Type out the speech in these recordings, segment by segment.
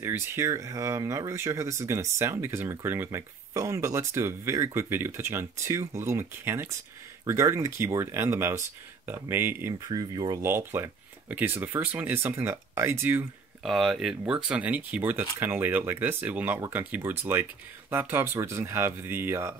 Aries here. Uh, I'm not really sure how this is going to sound because I'm recording with my phone, but let's do a very quick video touching on two little mechanics regarding the keyboard and the mouse that may improve your LOL play. Okay, so the first one is something that I do. Uh, it works on any keyboard that's kind of laid out like this. It will not work on keyboards like laptops where it doesn't have the, uh,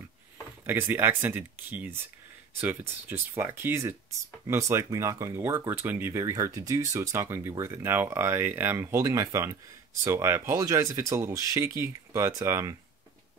I guess, the accented keys. So if it's just flat keys, it's most likely not going to work or it's going to be very hard to do, so it's not going to be worth it. Now, I am holding my phone, so I apologize if it's a little shaky, but um,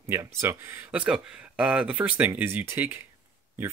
yeah, so let's go. Uh, the first thing is you take your,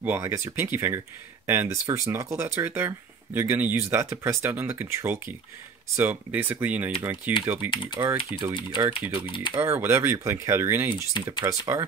well, I guess your pinky finger, and this first knuckle that's right there, you're going to use that to press down on the control key. So basically, you know, you're going Q, W, E, R, Q, W, E, R, Q, W, E, R, whatever, you're playing Katarina, you just need to press R.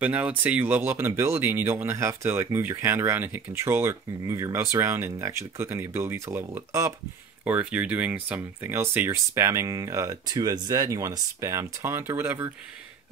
But now let's say you level up an ability and you don't want to have to like move your hand around and hit control or move your mouse around and actually click on the ability to level it up. Or if you're doing something else, say you're spamming uh, to a Z and you want to spam taunt or whatever,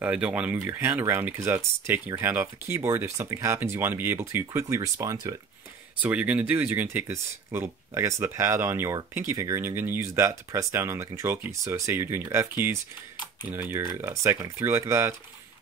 uh, don't want to move your hand around because that's taking your hand off the keyboard. If something happens, you want to be able to quickly respond to it. So what you're going to do is you're going to take this little, I guess the pad on your pinky finger and you're going to use that to press down on the control key. So say you're doing your F keys, you know, you're uh, cycling through like that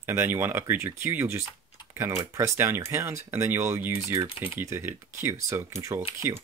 and then you want to upgrade your Q, you'll just kind of like press down your hand, and then you'll use your pinky to hit Q, so Control Q.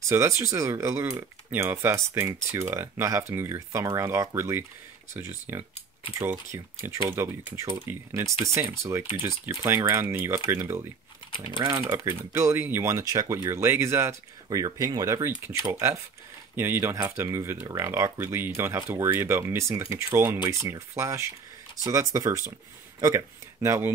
So that's just a, a little, you know, a fast thing to uh, not have to move your thumb around awkwardly. So just, you know, Control Q, Control W, Control E, and it's the same. So like you're just, you're playing around and then you upgrade an ability. Playing around, upgrade an ability, you want to check what your leg is at, or your ping, whatever, you Control F. You know, you don't have to move it around awkwardly, you don't have to worry about missing the control and wasting your flash. So that's the first one. Okay, now we'll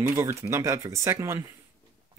move over to the numpad for the second one.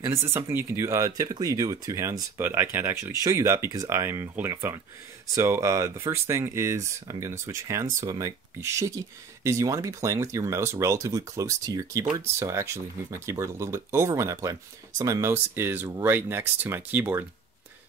And this is something you can do. Uh, typically you do it with two hands, but I can't actually show you that because I'm holding a phone. So uh, the first thing is, I'm going to switch hands so it might be shaky, is you want to be playing with your mouse relatively close to your keyboard. So I actually move my keyboard a little bit over when I play. So my mouse is right next to my keyboard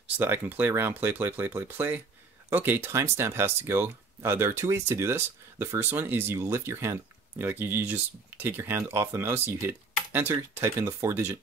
so that I can play around, play, play, play, play, play. Okay, timestamp has to go. Uh, there are two ways to do this. The first one is you lift your hand you like you, you just take your hand off the mouse, you hit enter, type in the four digit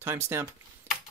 timestamp,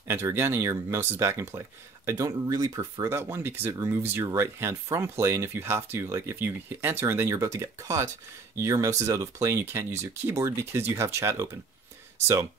enter again, and your mouse is back in play. I don't really prefer that one because it removes your right hand from play, and if you have to, like if you hit enter and then you're about to get caught, your mouse is out of play and you can't use your keyboard because you have chat open. So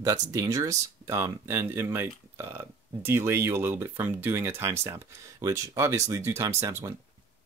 that's dangerous, um, and it might uh, delay you a little bit from doing a timestamp, which obviously do timestamps when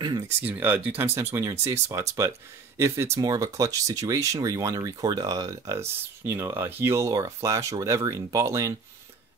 excuse me, uh, do timestamps when you're in safe spots, but if it's more of a clutch situation where you want to record a, a, you know a heal or a flash or whatever in bot lane,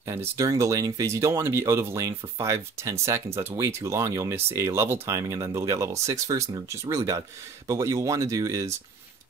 and it's during the laning phase, you don't want to be out of lane for 5-10 seconds. That's way too long. You'll miss a level timing, and then they'll get level 6 first, and which is really bad. But what you'll want to do is,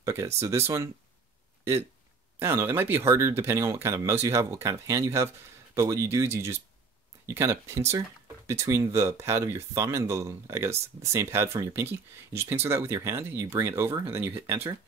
okay, so this one, it, I don't know, it might be harder depending on what kind of mouse you have, what kind of hand you have, but what you do is you just, you kind of pincer between the pad of your thumb and the, I guess, the same pad from your pinky. You just pincer that with your hand, you bring it over, and then you hit enter.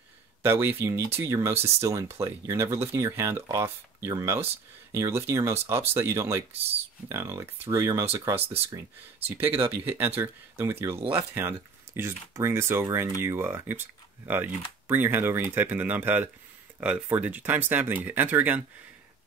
That way, if you need to, your mouse is still in play. You're never lifting your hand off your mouse, and you're lifting your mouse up so that you don't, like, I don't know, like throw your mouse across the screen. So you pick it up, you hit enter, then with your left hand, you just bring this over and you, uh, oops, uh, you bring your hand over and you type in the numpad, uh, four-digit timestamp, and then you hit enter again.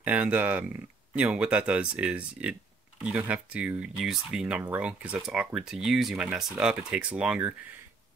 And, um, you know, what that does is it you don't have to use the num row because that's awkward to use. You might mess it up. It takes longer.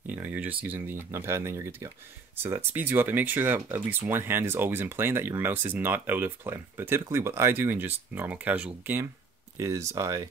You know, you're just using the numpad and then you're good to go. So that speeds you up. and makes sure that at least one hand is always in play and that your mouse is not out of play. But typically what I do in just normal casual game is I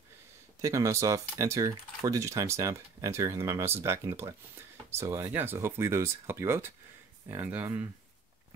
take my mouse off, enter, four digit timestamp, enter, and then my mouse is back into play. So uh, yeah, so hopefully those help you out. And um,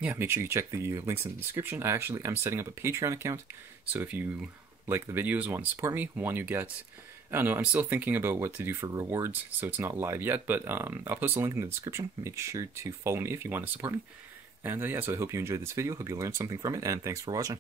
yeah, make sure you check the links in the description. I actually am setting up a Patreon account, so if you like the videos, want to support me, want to get, I don't know, I'm still thinking about what to do for rewards, so it's not live yet, but um, I'll post a link in the description. Make sure to follow me if you want to support me. And uh, yeah, so I hope you enjoyed this video, hope you learned something from it, and thanks for watching.